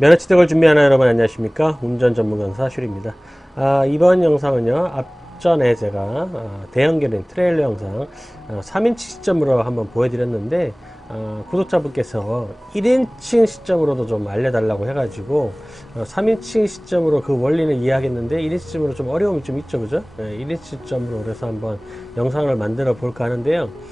면허취득을 준비하는 여러분 안녕하십니까? 운전 전문 강사 슈리입니다. 아, 이번 영상은요 앞전에 제가 아, 대형견인 트레일러 영상 아, 3인치 시점으로 한번 보여드렸는데 아, 구독자분께서 1인칭 시점으로도 좀 알려달라고 해가지고 어, 3인칭 시점으로 그 원리는 이해하겠는데 1인칭 시점으로 좀 어려움이 좀 있죠 그죠? 네, 1인칭 시점으로 그래서 한번 영상을 만들어 볼까 하는데요.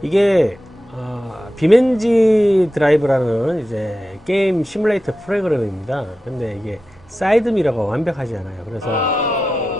이게 어, BeamNG Drive라는 이제 게임 시뮬레이터 프로그램입니다. 근데 이게 사이드 미러가 완벽하지 않아요. 그래서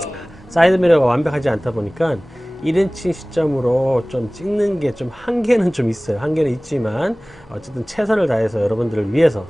사이드 미러가 완벽하지 않다 보니까 1인칭 시점으로 좀 찍는 게 좀 한계는 좀 있어요. 한계는 있지만 어쨌든 최선을 다해서 여러분들을 위해서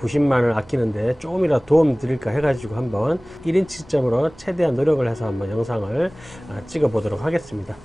90만을 아끼는데 조금이라도 도움 드릴까 해가지고 한번 1인칭 시점으로 최대한 노력을 해서 한번 영상을 아, 찍어 보도록 하겠습니다.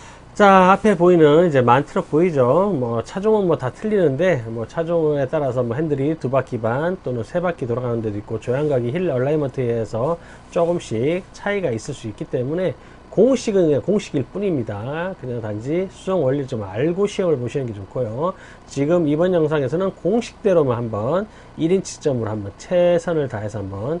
자 앞에 보이는 이제 만트럭 보이죠? 뭐 차종은 뭐 다 틀리는데 뭐 차종에 따라서 뭐 핸들이 두 바퀴 반 또는 세 바퀴 돌아가는 데도 있고 조향각이 wheel alignment에 의해서 조금씩 차이가 있을 수 있기 때문에 공식은 그냥 공식일 뿐입니다. 그냥 단지 수정 원리를 좀 알고 시험을 보시는 게 좋고요. 지금 이번 영상에서는 공식대로만 한번 1인치 시점으로 한번 최선을 다해서 한번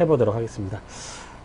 해보도록 하겠습니다.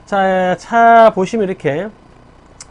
자, 차 보시면 이렇게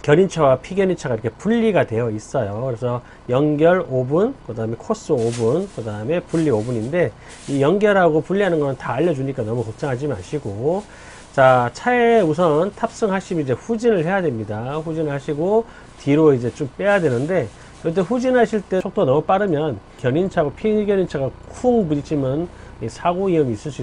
견인차와 피견인차가 이렇게 분리가 되어 있어요. 그래서 연결 5분, 그 다음에 코스 5분, 그 다음에 분리 5분인데 이 연결하고 분리하는 건 다 알려주니까 너무 걱정하지 마시고 자 차에 우선 탑승하시면 이제 후진을 해야 됩니다. 후진을 하시고 뒤로 이제 좀 빼야 되는데 그때 후진하실 때 속도가 너무 빠르면 견인차하고 피견인차가 쿵 부딪히면 사고 위험이 있을 수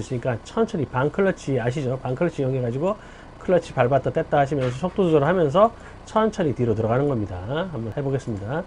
있으니까 천천히 반클러치 아시죠? 반클러치 이용해가지고 클러치 밟았다 뗐다 하시면서 속도 조절을 하면서 천천히 뒤로 들어가는 겁니다. 한번 해보겠습니다.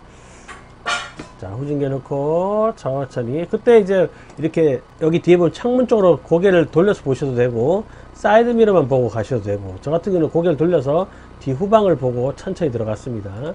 자, 후진 기어 놓고 천천히. 그때 이제 이렇게 여기 뒤에 보면 창문 쪽으로 고개를 돌려서 보셔도 되고 사이드 미러만 보고 가셔도 되고 저 같은 경우는 고개를 돌려서 뒤 후방을 보고 천천히 들어갔습니다.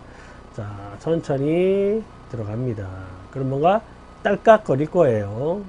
자, 천천히 들어갑니다. 그럼 뭔가 딸깍거릴 거예요.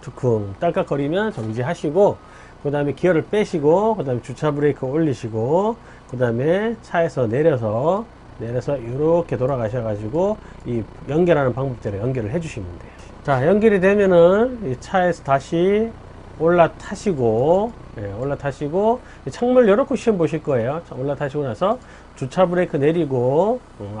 두쿵 딸깍거리면 정지하시고 그 다음에 기어를 빼시고 그 다음에 주차 브레이크 올리시고 그 다음에 차에서 내려서 내려서 이렇게 돌아가셔 가지고 이 연결하는 방법대로 연결을 해 주시면 돼요. 자 연결이 되면은 이 차에서 다시 올라타시고 예, 올라타시고 창문을 열어놓고 시험 보실 거예요. 올라타시고 나서 주차 브레이크 내리고 어,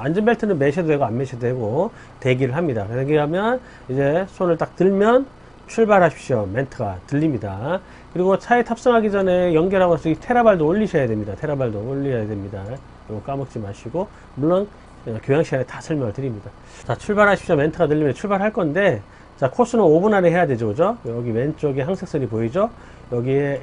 안전벨트는 매셔도 되고 안 매셔도 되고 대기를 합니다. 대기하면 이제 손을 딱 들면 출발하십시오. 멘트가 들립니다. 그리고 차에 탑승하기 전에 연결하고 이 테라발도 올리셔야 됩니다. 테라발도 올려야 됩니다. 이거 까먹지 마시고 물론 어, 교양 시간에 다 설명을 드립니다. 자 출발하십시오. 멘트가 들리면 출발할 건데 자 코스는 5분 안에 해야 되죠. 그죠? 여기 왼쪽에 항색선이 보이죠? 여기에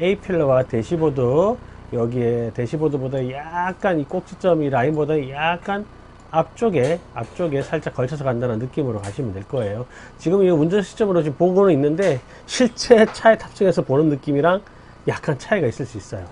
A필러와 대시보드 여기에 대시보드보다 약간 이 꼭지점이 라인보다 약간 앞쪽에 앞쪽에 살짝 걸쳐서 간다는 느낌으로 가시면 될 거예요. 지금 이 운전 시점으로 지금 보고는 있는데 실제 차에 탑승해서 보는 느낌이랑 약간 차이가 있을 수 있어요.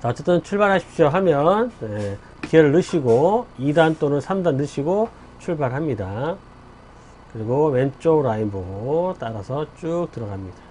자 어쨌든 출발하십시오 하면 네, 기어를 넣으시고 2단 또는 3단 넣으시고 출발합니다. 그리고 왼쪽 라인 보고 따라서 쭉 들어갑니다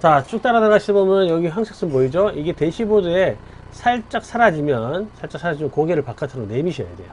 자, 쭉 따라 들어가시다 보면 여기 항색선 보이죠? 이게 대시보드에 살짝 사라지면, 살짝 사라지면 고개를 바깥으로 내미셔야 돼요.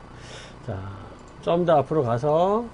자, 좀 더 앞으로 가서,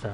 자,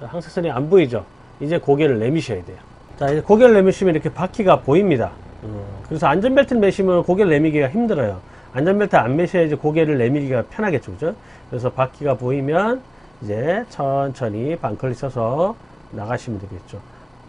자, 항색선이 안 보이죠? 이제 고개를 내미셔야 돼요. 자, 이제 고개를 내미시면 이렇게 바퀴가 보입니다. 음, 그래서 안전벨트를 매시면 고개를 내미기가 힘들어요. 안전벨트 안 매셔야지 고개를 내밀기가 편하겠죠, 그죠? 그래서 바퀴가 보이면 이제 천천히 반클리 써서 나가시면 되겠죠.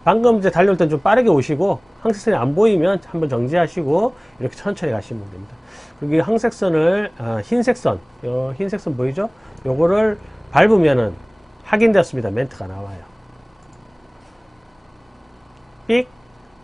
방금 이제 달려올 땐 좀 빠르게 오시고 항색선이 안 보이면 한번 정지하시고 이렇게 천천히 가시면 됩니다. 그리고 이 항색선을 아, 흰색선, 요 흰색선 보이죠? 요거를 밟으면은 확인되었습니다. 멘트가 나와요. 삑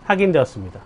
확인되었습니다.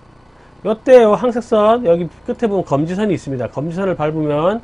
요때 요 항색선 여기 끝에 보면 검지선이 있습니다. 검지선을 밟으면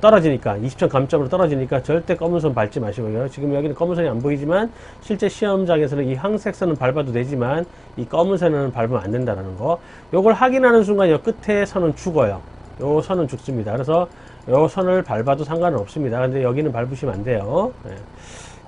떨어지니까 20점 감점으로 떨어지니까 절대 검은 선 밟지 마시고요 지금 여기는 검은 선이 안 보이지만 실제 시험장에서는 이 항색선은 밟아도 되지만 이 검은 선은 밟으면 안 된다는 거 요걸 확인하는 순간 이 끝에 선은 죽어요 요 선은 죽습니다 그래서 요 선을 밟아도 상관은 없습니다 근데 여기는 밟으시면 안 돼요 네.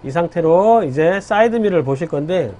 이 상태로 이제 사이드 미러를 보실 건데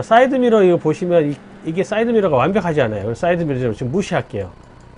사이드 미러 이거 보시면 이 이게 사이드 미러가 완벽하지 않아요. 그래서 사이드 미러 지금 무시할게요.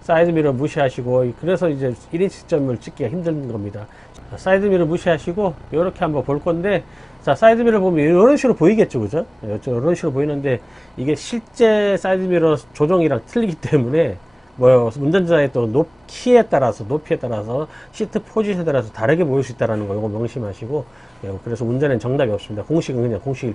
사이드 미러 무시하시고 그래서 이제 1인칭 시점을 찍기가 힘든 겁니다. 자, 사이드 미러 무시하시고 이렇게 한번 볼 건데 자 사이드 미러 보면 이런 식으로 보이겠죠, 그죠? 이런 식으로 보이는데 이게 실제 사이드 미러 조정이랑 틀리기 때문에 뭐 운전자의 또 높, 키에 따라서 높이에 따라서 시트 포지션에 따라서 다르게 보일 수 있다는 거 이거 명심하시고 예, 그래서 운전엔 정답이 없습니다. 공식은 그냥 공식일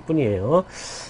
뿐이에요.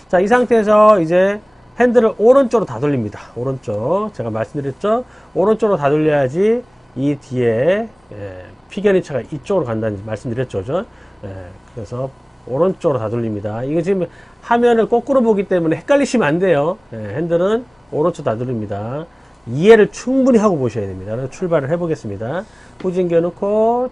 자 이 상태에서 이제 핸들을 오른쪽으로 다 돌립니다. 오른쪽 제가 말씀드렸죠. 오른쪽으로 다 돌려야지 이 뒤에 예, 피견인차가 이쪽으로 간다는 말씀드렸죠. 그죠? 예, 그래서 오른쪽으로 다 돌립니다. 이게 지금 화면을 거꾸로 보기 때문에 헷갈리시면 안 돼요. 예, 핸들은 오른쪽 다 돌립니다. 이해를 충분히 하고 보셔야 됩니다. 출발을 해보겠습니다. 후진 기어 놓고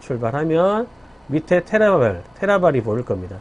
출발하면 밑에 테라발, 테라발이 보일 겁니다.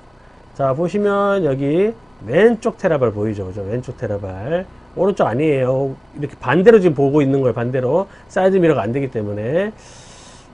자, 보시면 여기 왼쪽 테라발 보이죠? 그죠? 왼쪽 테라발. 오른쪽 아니에요. 이렇게 반대로 지금 보고 있는 걸 반대로. 사이드 미러가 안 되기 때문에.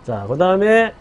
자, 그 다음에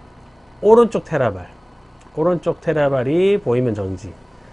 오른쪽 테라발. 오른쪽 테라발이 보이면 정지.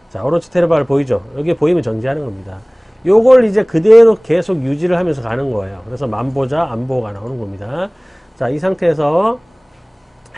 자, 오른쪽 테라발 보이죠? 여기 보이면 정지하는 겁니다. 요걸 이제 그대로 계속 유지를 하면서 가는 거예요. 그래서 만보자, 안보가 나오는 겁니다. 자, 이 상태에서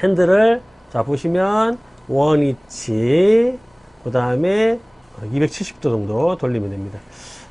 핸들을 자, 보시면 원위치 그 다음에 270도 정도 돌리면 됩니다.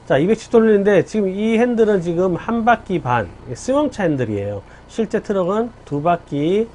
자, 270 돌리는데 지금 이 핸들은 지금 한 바퀴 반 승용차 핸들이에요. 실제 트럭은 두 바퀴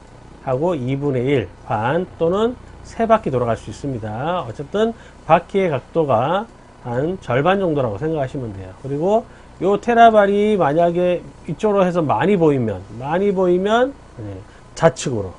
하고 2분의 1 반 또는 세 바퀴 돌아갈 수 있습니다. 어쨌든 바퀴의 각도가 한 절반 정도라고 생각하시면 돼요. 그리고 요 테라발이 만약에 이쪽으로 해서 많이 보이면 많이 보이면 네, 좌측으로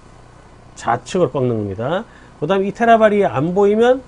좌측으로 꺾는 겁니다. 그 다음에 이 테라발이 안 보이면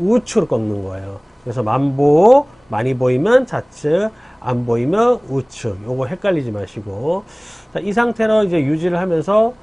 우측으로 꺾는 거예요. 그래서 만보 많이 보이면 좌측 안 보이면 우측 요거 헷갈리지 마시고 자, 이 상태로 이제 유지를 하면서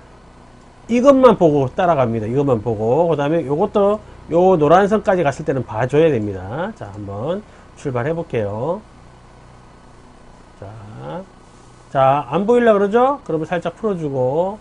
이것만 보고 따라갑니다. 이것만 보고 그 다음에 요것도 요 노란 선까지 갔을 때는 봐줘야 됩니다. 자, 한번 출발해 볼게요. 자, 자, 안 보일라 그러죠? 그러면 살짝 풀어주고,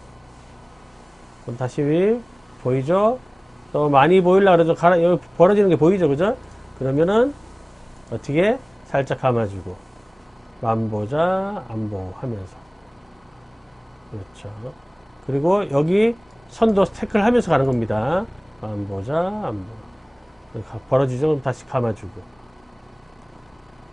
그럼 다시 보이죠? 또 많이 보일라 그러죠? 가라, 여기 벌어지는 게 보이죠? 그죠? 그러면은 어떻게 살짝 감아주고, 만보자, 안보 하면서. 그렇죠. 그리고 여기 선도 태클 하면서 가는 겁니다. 안 보자, 안 보. 벌어지죠? 그럼 다시 감아주고.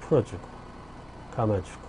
풀어주고. 감아주고.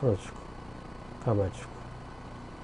풀어주고. 감아주고.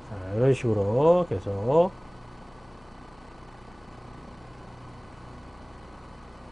자, 이런 식으로 계속.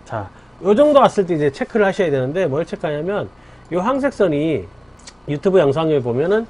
자, 요 정도 왔을 때 이제 체크를 하셔야 되는데, 뭘 체크하냐면, 요 황색선이 유튜브 영상에 보면은,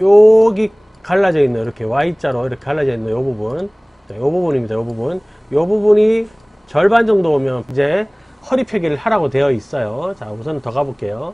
여기 갈라져 있는 이렇게 Y자로 이렇게 갈라져 있는 이 부분 이 부분입니다. 이 부분 이 부분이 절반 정도 오면 이제 허리 펴기를 하라고 되어 있어요. 자 우선 더 가볼게요.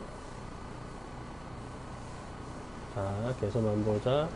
자 계속만 보자.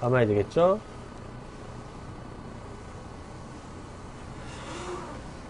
감아야 되겠죠?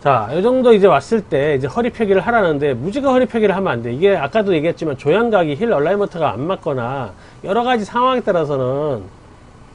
자, 이 정도 이제 왔을 때 이제 허리 펴기를 하라는데 무조건 허리 펴기를 하면 안 돼. 이게 아까도 얘기했지만 조향각이 wheel alignment가 안 맞거나 여러 가지 상황에 따라서는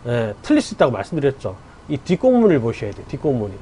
예, 틀릴 수 있다고 말씀드렸죠. 이 뒤꽁무니를 보셔야 돼요. 뒤꽁무니.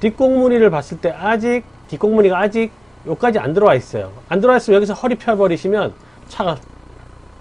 뒤꽁무니를 봤을 때 아직 뒤꽁무니가 아직 여기까지 안 들어와 있어요. 안 들어와 있으면 여기서 허리 펴버리시면 차가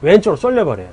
왼쪽으로 쏠려버려요.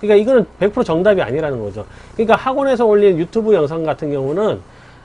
그러니까 이거는 100% 정답이 아니라는 거죠. 그러니까 학원에서 올린 유튜브 영상 같은 경우는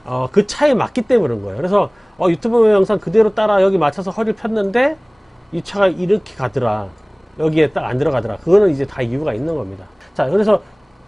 어, 그 차에 맞기 그런 거예요. 그래서 어, 유튜브 영상 그대로 따라 여기 맞춰서 허리를 폈는데 이 차가 이렇게 가더라. 여기에 딱 안 들어가더라. 그거는 이제 다 이유가 있는 겁니다. 자, 그래서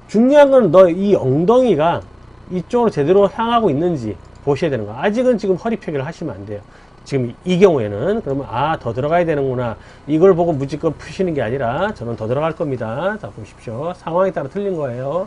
중요한 건 너 이 엉덩이가 이쪽으로 제대로 향하고 있는지 보셔야 되는 거야. 아직은 지금 허리 펴기를 하시면 안 돼요. 지금 이 경우에는 그러면 아 더 들어가야 되는구나 이걸 보고 무조건 푸시는 게 아니라 저는 더 들어갈 겁니다 자 보십시오 상황에 따라 틀린 거예요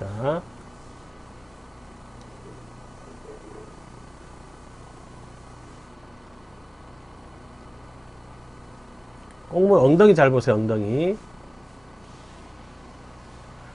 자 꽁무 엉덩이 잘 보세요 엉덩이.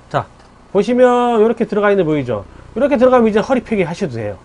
자 보시면 이렇게 들어가 있는 보이죠? 이렇게 들어가면 이제 허리 펴기 하셔도 돼요.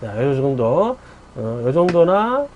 자, 요 정도. 어, 요 정도나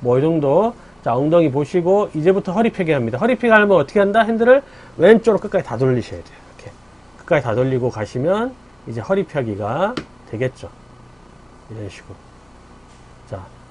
뭐이 정도. 자 엉덩이 보시고 이제부터 허리 펴기 합니다. 허리 펴기 하면 어떻게 한다? 핸들을 왼쪽으로 끝까지 다 돌리셔야 돼요. 이렇게 끝까지 다 돌리고 가시면 이제 허리 펴기가 되겠죠. 이런 식으로. 자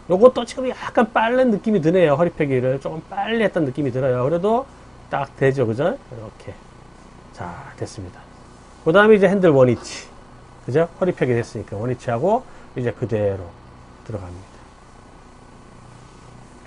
요것도 지금 약간 빠른 느낌이 드네요. 허리펴기를 조금 빨리 했던 느낌이 들어요. 그래도 딱 되죠. 그죠? 이렇게. 자, 됐습니다. 그 다음에 이제 핸들 원위치. 그죠? 허리펴기 됐으니까 원위치하고 이제 그대로 들어갑니다.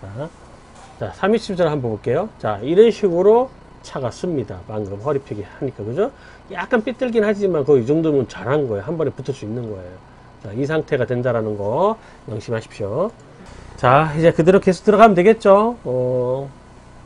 자, 자 320절 한번 볼게요. 자, 이런 식으로 차가 씁니다. 방금 허리펴기 하니까. 그죠? 약간 삐뚤긴 하지만 거의 이 정도면 잘한 거예요. 한 번에 붙을 수 있는 거예요. 자, 이 상태가 된다라는 거 명심하십시오. 자, 이제 그대로 계속 들어가면 되겠죠. 어,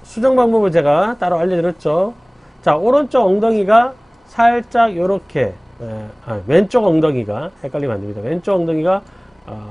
수정 방법을 제가 따로 알려드렸죠. 자, 오른쪽 엉덩이가 살짝 요렇게 에, 아, 왼쪽 엉덩이가 헷갈리면 안 됩니다. 왼쪽 엉덩이가 아,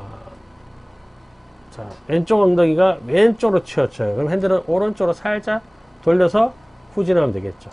자, 왼쪽 엉덩이가 왼쪽으로 치우쳐요. 그럼 핸들은 오른쪽으로 살짝 돌려서 후진하면 되겠죠.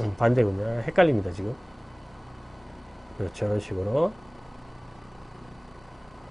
음, 반대군요. 헷갈립니다, 지금. 그렇죠. 이런 식으로.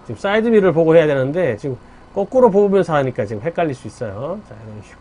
지금 사이드 미러를 보고 해야 되는데, 지금 거꾸로 보면서 하니까 지금 헷갈릴 수 있어요. 자, 이런 식으로.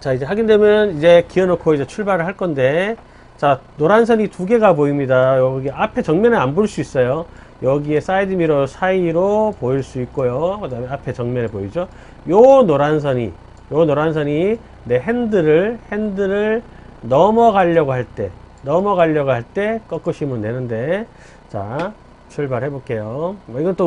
자, 이제 확인되면 이제 기어 놓고 이제 출발을 할 건데, 자, 노란 선이 두 개가 보입니다. 여기 앞에 정면에 안 보일 수 있어요. 여기에 사이드 미러 사이로 보일 수 있고요. 그 다음에 앞에 정면에 보이죠? 요 노란 선이, 요 노란 선이 내 핸들을, 핸들을 넘어가려고 할 때, 넘어가려고 할 때 꺾으시면 되는데, 자, 출발해 볼게요. 뭐 이건 또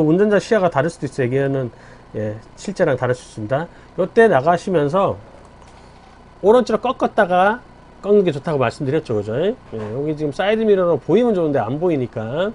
운전자 시야가 다를 수도 있어요. 여기는, 예, 실제랑 다를 수 있습니다. 요때 나가시면서, 오른쪽으로 꺾었다가 꺾는 게 좋다고 말씀드렸죠. 그죠? 예, 여기 지금 사이드 미러로 보이면 좋은데 안 보이니까.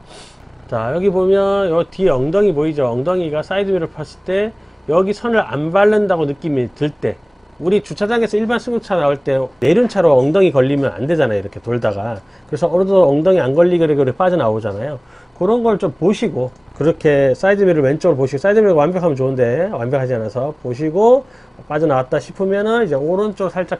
자, 여기 보면 요 뒤에 엉덩이 보이죠? 엉덩이가 사이드 미러 봤을 때 여기 선을 안 밟는다고 느낌이 들 때 우리 주차장에서 일반 승용차 나올 때 내륜차로 엉덩이 걸리면 안 되잖아요. 이렇게 돌다가. 그래서 어느 정도 엉덩이 안 걸리게 그래 빠져나오잖아요. 그런 걸 좀 보시고 그렇게 사이드 미러 왼쪽으로 보시고 사이드 미러가 완벽하면 좋은데 완벽하지 않아서 보시고 빠져나왔다 싶으면은 이제 오른쪽 살짝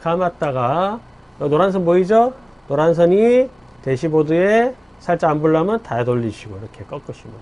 감았다가 노란선 보이죠? 노란선이 대시보드에 살짝 안 불라면 다 돌리시고 이렇게 꺾으시면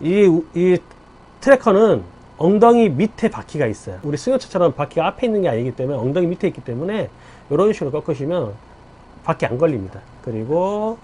돼요. 이, 이 트랙터는 엉덩이 밑에 바퀴가 있어요. 우리 승용차처럼 바퀴가 앞에 있는 게 아니기 때문에 엉덩이 밑에 있기 때문에 이런 식으로 꺾으시면 바퀴 안 걸립니다. 그리고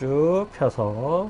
쭉 펴서.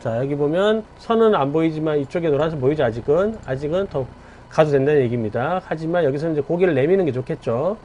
자 여기 보면 선은 안 보이지만 이쪽에 노란색 보이죠 아직은? 아직은 더 가도 된다는 얘기입니다. 하지만 여기서 이제 고개를 내미는 게 좋겠죠?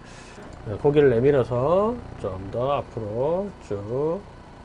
네, 고개를 내밀어서 좀 더 앞으로 쭉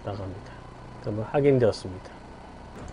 나갑니다. 그러면 확인되었습니다.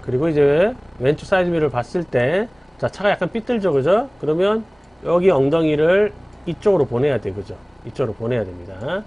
그리고 이제 왼쪽 사이드 미러를 봤을 때 자, 차가 약간 삐뚤죠 그죠? 그러면 여기 엉덩이를 이쪽으로 보내야 돼 그죠? 이쪽으로 보내야 됩니다.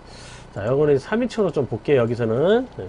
자 이거는 3인칭으로 좀 볼게요 여기서는. 네.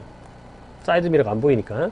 사이드 미러가 안 보이니까.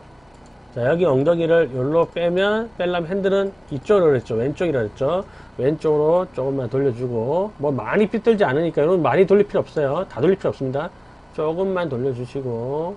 자 여기 엉덩이를 여기로 빼면 뺄라면 핸들은 이쪽으로 했죠. 왼쪽이라 했죠. 왼쪽으로 조금만 돌려주고 뭐 많이 삐뚤지 않으니까 여러분 많이 돌릴 필요 없어요. 다 돌릴 필요 없습니다. 조금만 돌려주시고.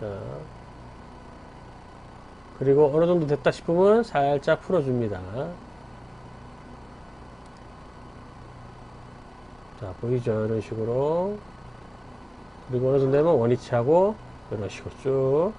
자. 그리고 어느 정도 됐다 싶으면 살짝 풀어줍니다 자 보이죠 이런 식으로 그리고 어느 정도 되면 원위치 하고 이런 식으로 쭉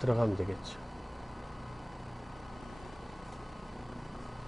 들어가면 되겠죠.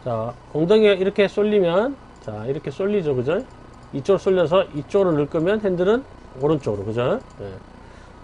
자, 엉덩이가 이렇게 쏠리면, 자, 이렇게 쏠리죠, 그죠? 이쪽으로 쏠려서 이쪽으로 넣을 거면 핸들은 오른쪽으로, 그죠? 네.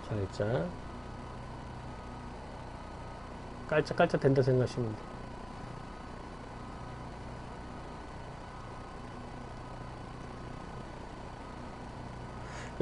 살짝. 깔짝깔짝 된다 생각하시면 돼요.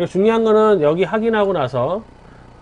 중요한 거는 여기 확인하고 나서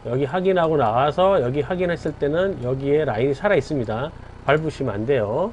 여기 확인하고 나와서 여기 확인했을 때는 여기에 라인이 살아 있습니다. 밟으시면 안 돼요.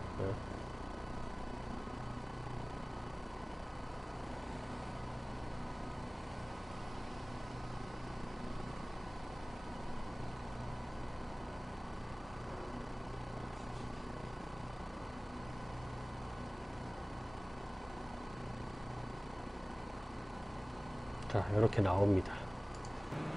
자 이렇게 나옵니다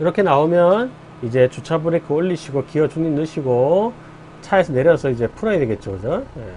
이렇게 나오면 이제 주차 브레이크 올리시고 기어 중립 넣으시고 차에서 내려서 이제 풀어야 되겠죠 그죠 네.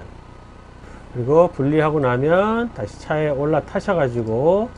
그리고 분리하고 나면 다시 차에 올라타셔 가지고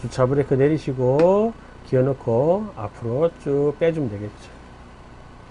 주차 브레이크 내리시고 기어 넣고 앞으로 쭉 빼주면 되겠죠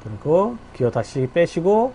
그리고 기어 다시 빼시고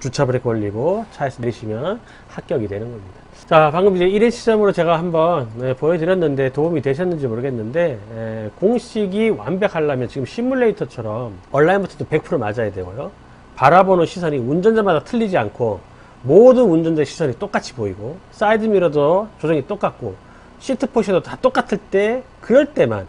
주차 브레이크 올리고 차에서 내리시면 합격이 되는 겁니다. 자, 방금 이제 1회 시점으로 제가 한번 네, 보여드렸는데 도움이 되셨는지 모르겠는데 에, 공식이 완벽하려면 지금 시뮬레이터처럼 온라인부터도 100% 맞아야 되고요. 바라보는 시선이 운전자마다 틀리지 않고 모든 운전자 시선이 똑같이 보이고 사이드 미러도 조정이 똑같고 시트 position도 다 똑같을 때 그럴 때만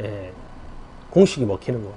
예, 공식이 먹히는 거예요.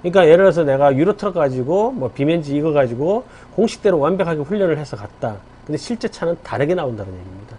그러니까 예를 들어서 내가 유로 트럭 가지고 뭐 비멘지 이거 가지고 공식대로 완벽하게 훈련을 해서 갔다. 근데 실제 차는 다르게 나온다는 얘기입니다.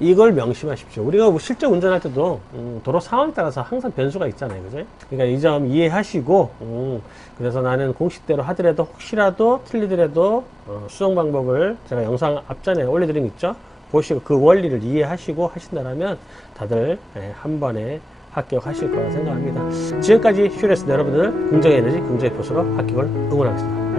이걸 명심하십시오. 우리가 뭐 실제 운전할 때도 음, 도로 상황에 따라서 항상 변수가 있잖아요, 그죠? 그러니까 이 점 이해하시고 음, 그래서 나는 공식대로 하더라도 혹시라도 틀리더라도 어, 수정 방법을 제가 영상 앞전에 올려드린 거 있죠? 보시고 그 원리를 이해하시고 하신다면 다들 예, 한 번에 합격하실 거라 생각합니다. 지금까지 슈레스 여러분들 긍정의 에너지, 긍정의 포스로 합격을 응원하겠습니다.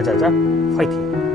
아자아자, 화이팅!